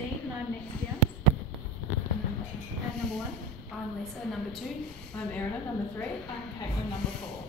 Steve and I'm next year. At number one. I'm Lisa, number two. I'm Erin number three. I'm Caitlin, number four.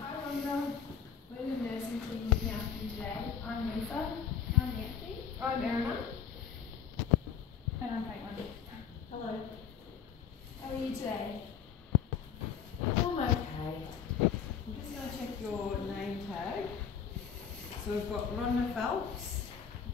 Hi Rhonda, we're the nursing team here today. I'm Lisa. I'm Nancy. I'm Erin. And I'm Caitlin. Hello. How are you today? I'm okay. I'm just going to check your name tag. So we've got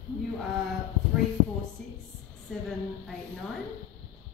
You are 346789.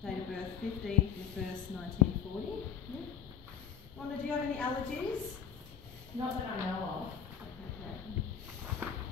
Date of birth 15th the 1st 1940. Rhonda, do you have any allergies? Not that I know of.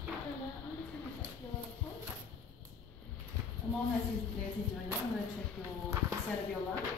After that, I'm just going to check your pulse. And while Nancy's, Nancy's doing that, I'm going to check your the state of your lungs.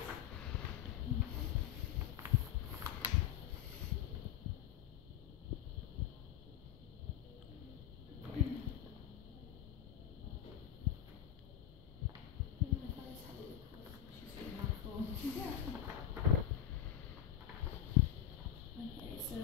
Okay, so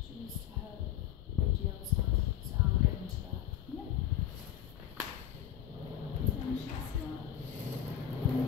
she used to have AGL sign, so I'll get into that. And she's not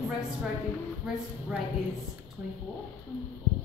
Rest rate, is- rest rate is 24. 24.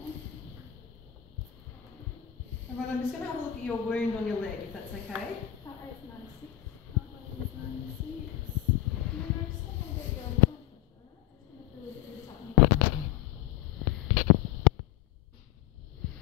And I'm just going to have a look at your wound on your leg, if that's okay. Heart rate's 96. Heart rate is 96. I just want to get your pulse pressure, alright? I just want to feel a bit of tightening.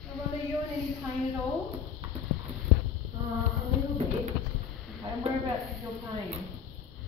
Now, Rhonda, are you in any pain at all? Uh, a little bit, Okay, and whereabouts is your pain?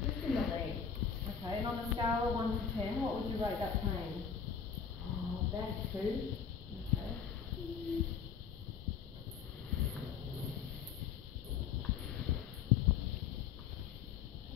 just in the leg. Okay, and on a scale of 1 to 10, what would you rate that pain? Oh, that's two. Okay.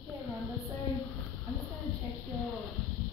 Okay, Rhonda, so I'm just going to check your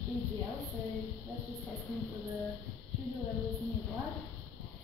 BGL. So that's just testing for the sugar levels in your blood.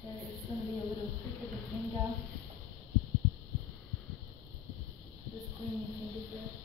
So it's going to be a little prick of the finger. Just clean your finger first.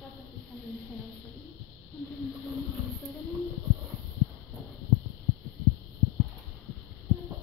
Blood pressure is 110 on 70. 110 on 70.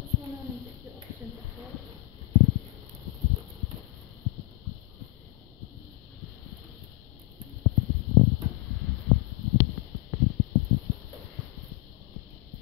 Just want to check your oxygen support.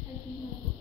Taking your number.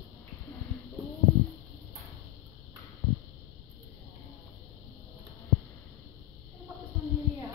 Can I pop this one here?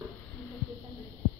And check your temperature.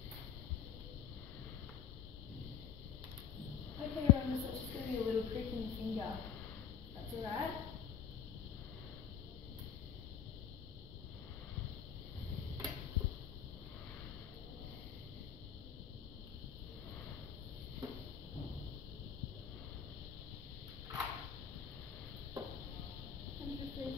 Okay, Rhonda, so it's just gonna be a little prick in your finger. That's alright.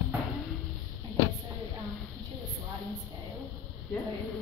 Okay, so um, you choose a sliding scale. So Yeah. it was twenty-six point one. Okay. What does that? um, Just, it's at the start. Twenty-six point one. So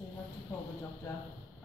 you have to call the doctor.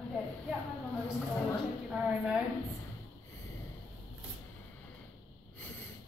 Okay, yeah, hold on, I'll just Hang double on. RO mode.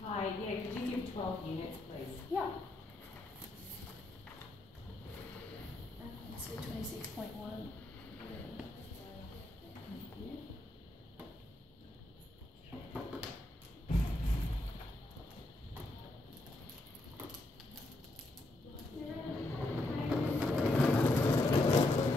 Hi, yeah, could you give twelve units, please? Yeah. Um, so twenty-six point one. Thank you.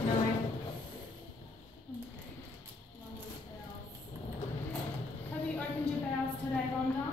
No. Have you opened your bowels today, Rhonda?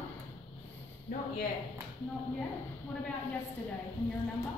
Not yet. Not yet. What about yesterday? Can you remember?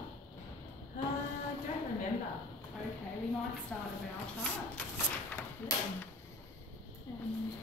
Uh, I don't remember. Might start a bowel chart. And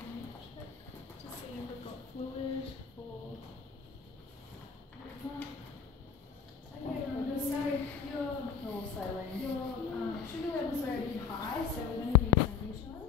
check to see if we've got fluid or. Okay, Rhonda, so your, your um, sugar levels are a bit high, so we're going to insulin.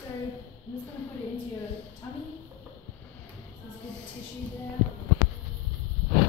So I'm just going to put it into your tummy. There's good tissue there. Okay.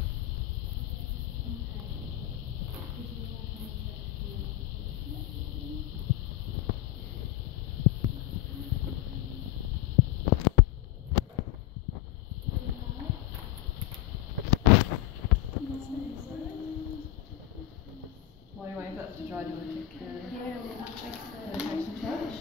to try to check the Yeah, we'll check the. medication charge.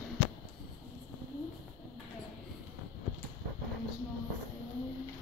And normal saline.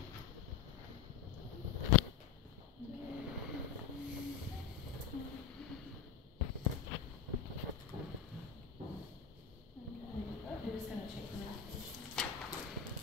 We're just gonna check the medication.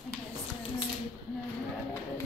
Okay, so no, no rapid.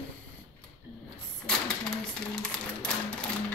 So continuously, so um, um,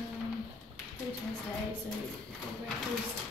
um, three times a day, so for breakfast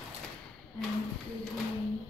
and evening,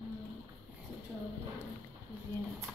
um, so twelve, twelve units.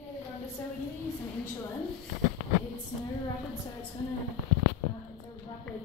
Okay, Rhonda, so we're giving you some insulin. So it's gonna, uh, it's a rapid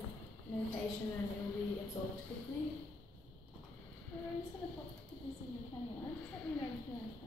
medication and it will be absorbed quickly. I'm just gonna pop this in your tummy line. Just let me know if you want to.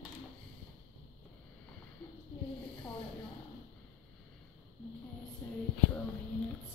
Must be a little bit cold at your arm. Okay, so twelve units.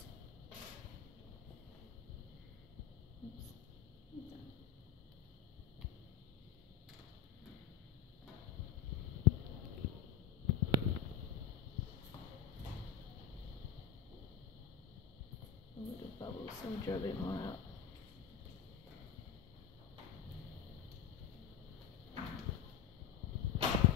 A little bubble, so we'll draw a bit more out.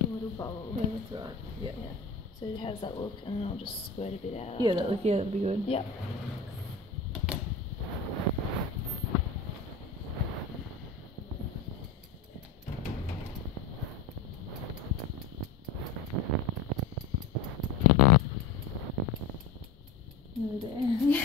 Little bubble. Yeah, that's right. Yeah. Yeah. So how does that look? And then I'll just squirt a bit out. Yeah, that look. Yeah, that'd be good. Yep. Nearly there.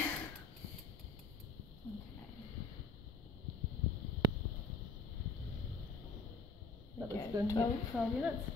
Okay. That Okay, good. 12. 12, 12 minutes.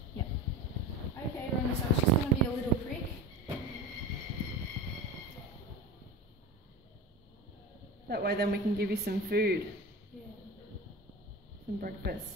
Okay, Rhonda, so it's just gonna be a little prick. That way, then we can give you some food, Yeah. some breakfast.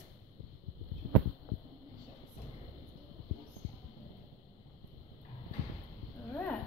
Alright.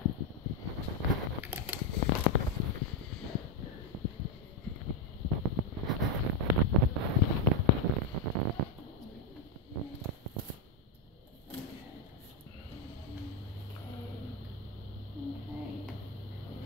Okay.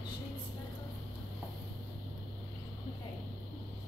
Sheets back up. Okay. Well done, Rhonda. Now, Rhonda, we're just gonna give you some fluids, some normal, uh, normal saline, because your blood pressure is low. Is that Just okay? check your blood pressure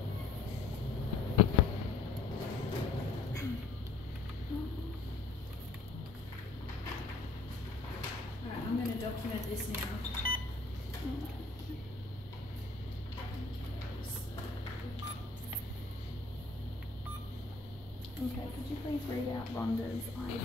Okay, could you please read out Rhonda's ID?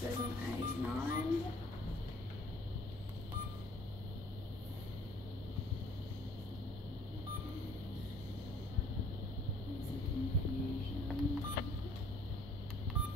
7-8-9. 7-8-9.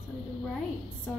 So the rate, so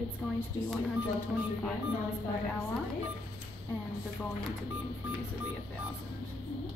it's going to be 125 miles per hour and the volume to the infuse will be 1000.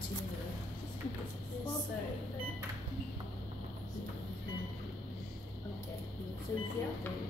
Just documenting the, this, so. Okay, so update?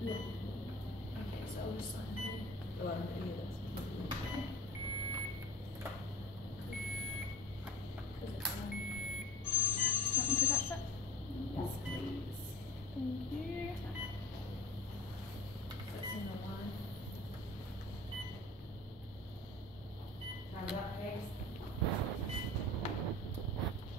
Yeah. Okay, so I'll just sign here.